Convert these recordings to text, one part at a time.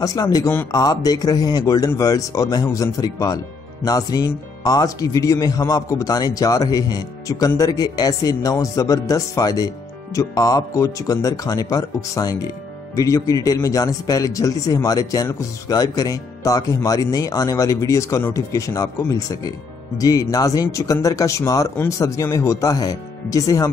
वालेकुम आप देख रहे हैं गोल्डन वर्ल्ड्स और मैं हूँ जनफर इकबाल। नाजरीन, आज की वीडियो में हम आपको बताने जा रहे हैं चुकंदर के ऐसे नौ ज़बरदस्त फ़ायदे जो आपको चुकंदर खाने पर उकसाएँगे। वीडियो की डिटेल में जाने से पहले जल्दी से हमारे चैनल को सब्सक्राइब करें ताकि हमारी नई आने वाली वीडियोस का नोटिफिकेशन आपको मिल सके। जी, नाजरीन, चुकंदर का शुमार उन सब्जियों में होता है जिसे हम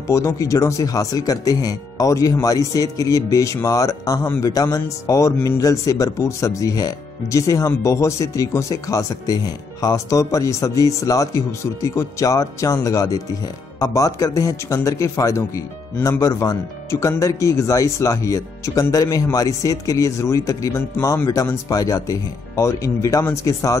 पौधों की जड़ों से हासिल करते हैं, और ये हमारी सेहत के लिए बेशुमार, अहम विटामिन और मिनरल से भरपूर सब्ज़ी है, जिसे हम बहुत से तरीकों से खा सकते हैं। खासतौर पर यह सब्ज़ी सलाद की खूबसूरती को चार चाँद लगा देती है। अब बात करते हैं चुकंदर के फायदों की। नंबर वन चुकंदर की गजाई सलाहियत। चुकंदर में हमारी सेहत के लिए ज़रूरी तकरीबन तमाम विटामिन पाए जाते हैं और इन विटामिन के साथ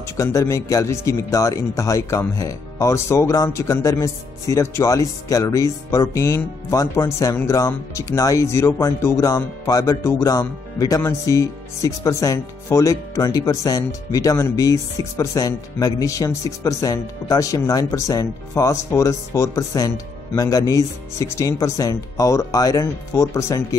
चुकंदर में कैलोरीज की मिकदार इंतहाई कम है। और 100 ग्राम चुकंदर में सिर्फ़ 44 कैलोरीज प्रोटीन 1.7 ग्राम, चिकनाई 0.2 gram fibre 2 gram vitamin C 6 percent folic 20 percent vitamin B 6 percent magnesium 6 percent potassium 9 percent phosphorus 4 percent manganese 16 percent और आयरन 4 परसेंट के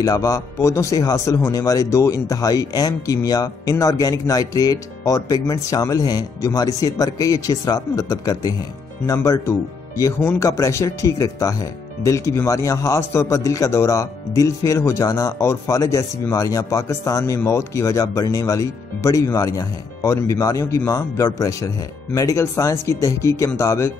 अलावा पौधों से हासिल होने वाले दो इंतहाई अहम कीमिया इनऑर्गेनिक नाइट्रेट और पिगमेंट्स शामिल हैं, जो हमारी सेहत पर कई अच्छे असरात मरतब करते हैं। नंबर टू ये खून का प्रेशर ठीक रखता है। दिल की बीमारियाँ खास तौर पर दिल का दौरा, दिल फेल हो जाना और फाले जैसी बीमारियाँ पाकिस्तान में मौत की वजह बढ़ने वाली बड़ी बीमारियाँ हैं। और इन बीमारियों की माँ ब्लड प्रेशर है। मेडिकल साइंस की तहकीक के मुताबिक,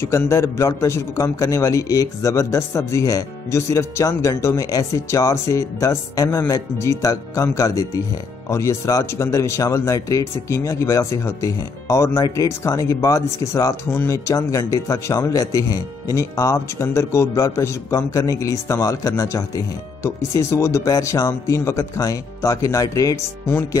चुकंदर ब्लड प्रेशर को कम करने वाली एक ज़बरदस्त सब्ज़ी है, जो सिर्फ़ चंद घंटों में ऐसे चार से दस एम एम एच जी तक कम कर देती है। और ये असरात चुकंदर में शामिल नाइट्रेट से कीमिया की वजह से होते हैं। और नाइट्रेट्स खाने के बाद इसके असरात खून में चंद घंटे तक शामिल रहते हैं, यानी आप चुकंदर को ब्लड प्रेशर को कम करने के लिए इस्तेमाल करना चाहते हैं। तो इसे सुबह दोपहर शाम तीन वक्त खाएँ ताकि नाइट्रेट्स खून के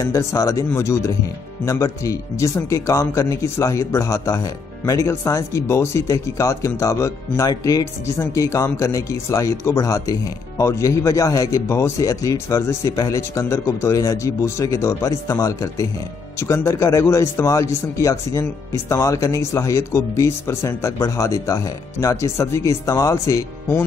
अंदर सारा दिन मौजूद रहें। नंबर थ्री जिसम के काम करने की सलाहियत बढ़ाता है। मेडिकल साइंस की बहुत सी तहकीकात के मुताबिक नाइट्रेट्स जिसम के काम करने की सलाहियत को बढ़ाते हैं। और यही वजह है कि बहुत से एथलीट्स वर्जिश से पहले चुकंदर को बतौर एनर्जी बूस्टर के तौर पर इस्तेमाल करते हैं। चुकंदर का रेगुलर इस्तेमाल जिसम की ऑक्सीजन इस्तेमाल करने की सलाहियत को 20 परसेंट तक बढ़ा देता है। नाचे सब्ज़ी के इस्तेमाल से खून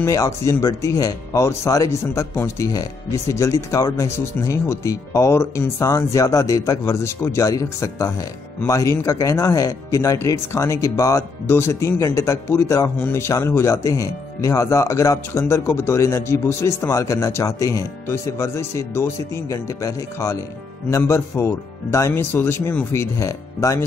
में ऑक्सीजन बढ़ती है और सारे जिसम तक पहुँचती है, जिससे जल्दी थकावट महसूस नहीं होती और इंसान ज़्यादा देर तक वर्जिश को जारी रख सकता है। माहरीन का कहना है कि नाइट्रेट्स खाने के बाद दो से तीन घंटे तक पूरी तरह खून में शामिल हो जाते हैं। लिहाजा अगर आप चुकंदर को बतौर एनर्जी बूस्टर इस्तेमाल करना चाहते हैं तो इसे वर्जिश से दो से तीन घंटे पहले खा लें। नंबर फोर, दायमी सोजिश में मुफीद है। दायमी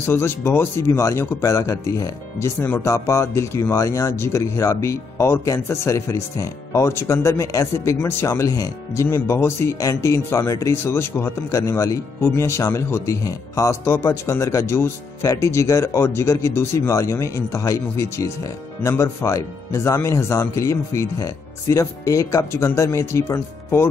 सोजिश बहुत सी बीमारियों को पैदा करती है, जिसमें मोटापा, दिल की बीमारियाँ, जिगर की खराबी और कैंसर सरे फहरिस्त हैं। और चुकंदर में ऐसे पिगमेंट शामिल हैं, जिनमें बहुत सी एंटी इंफ्लामेटरी सोजिश को खत्म करने वाली खूबियाँ शामिल होती हैं। खासतौर पर चुकंदर का जूस फैटी जिगर और जिगर की दूसरी बीमारियों में इंतहाई मुफीद चीज़ है। नंबर फाइव निज़ाम हजाम के लिए मुफीद है। सिर्फ़ एक कप चुकंदर में 3.4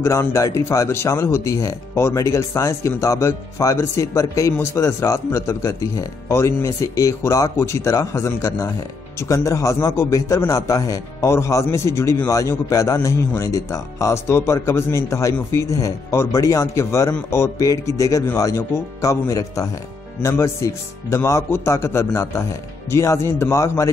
ग्राम डाइटरी फाइबर शामिल होती है और मेडिकल साइंस के मुताबिक फाइबर सेहत पर कई मुस्बत असरात मुरतब करती है और इनमें से एक खुराक को अच्छी तरह हजम करना है। चुकंदर हाजमा को बेहतर बनाता है और हाजमे से जुड़ी बीमारियों को पैदा नहीं होने देता। खास तौर पर कब्ज में इंतहाई मुफीद है और बड़ी आंत के वर्म और पेट की देगर बीमारियों को काबू में रखता है। नंबर सिक्स, दिमाग को ताकतवर बनाता है। जी नाजरीन, दिमाग हमारे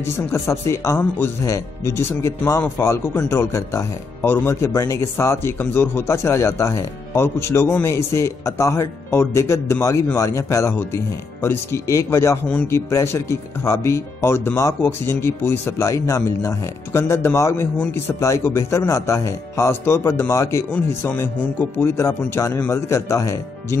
जिसम का सबसे अहम उज्व है, जो जिसम के तमाम अफाल को कंट्रोल करता है और उम्र के बढ़ने के साथ ये कमज़ोर होता चला जाता है और कुछ लोगों में इसे अताहट और दिग्गत दिमागी बीमारियाँ पैदा होती हैं और इसकी एक वजह खून की प्रेशर की खराबी और दिमाग को ऑक्सीजन की पूरी सप्लाई ना मिलना है। चुकंदर दिमाग में खून की सप्लाई को बेहतर बनाता है, खासतौर पर दिमाग के उन हिस्सों में खून को पूरी तरह पहुँचाने में मदद करता है, जिन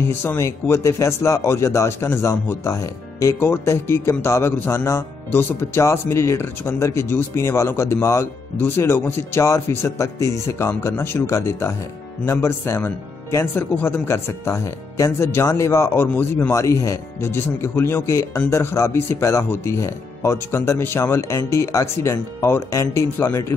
हिस्सों में कुत फैसला और यादाश्त का निज़ाम होता है। एक और तहकीक के मुताबिक रोज़ाना 250 मिलीलीटर चुकंदर के जूस पीने वालों का दिमाग दूसरे लोगों से चार फ़ीसद तक तेज़ी से काम करना शुरू कर देता है। नंबर सेवन, कैंसर को खत्म कर सकता है। कैंसर जानलेवा और मोजी बीमारी है जो जिसम के खुलियों के अंदर खराबी से पैदा होती है और चुकंदर में शामिल एंटी ऑक्सीडेंट और एंटी इंफ्लामेटरी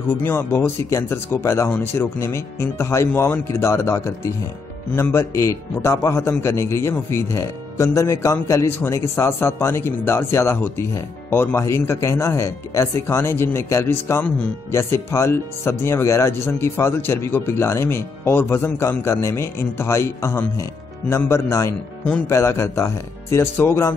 खूबियों बहुत सी कैंसर को पैदा होने से रोकने में इंतहाई मुआवन किरदार अदा करती हैं। नंबर एट, मोटापा खत्म करने के लिए मुफीद है। चुकंदर में कम कैलोरीज होने के साथ साथ पानी की मकदार ज़्यादा होती है। और माहरीन का कहना है कि ऐसे खाने जिनमें कैलोरीज कम हों, जैसे फल, सब्ज़ियाँ वगैरह जिसम की फाजल चर्बी को पिघलाने में और वज़न कम करने में इंतहाई अहम हैं। नंबर नाइन, खून पैदा करता है। सिर्फ़ 100 ग्राम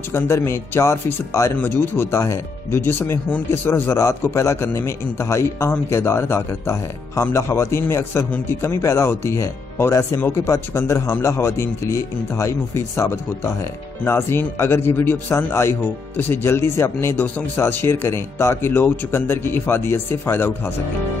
चुकंदर में चार फ़ीसद आयरन मौजूद होता है, जो जिसम खून के सुरह जरात को पैदा करने में इंतहाई अहम किरदार अदा करता है। हमला खातन में अक्सर खून की कमी पैदा होती है, और ऐसे मौके पर चुकंदर हमला खातन के लिए इंतहाई मुफीद साबित होता है। नाजरीन, अगर ये वीडियो पसंद आई हो तो इसे जल्दी से अपने दोस्तों के साथ शेयर करें, ताकि लोग चुकंदर की इफादियत से फ़ायदा उठा सकें।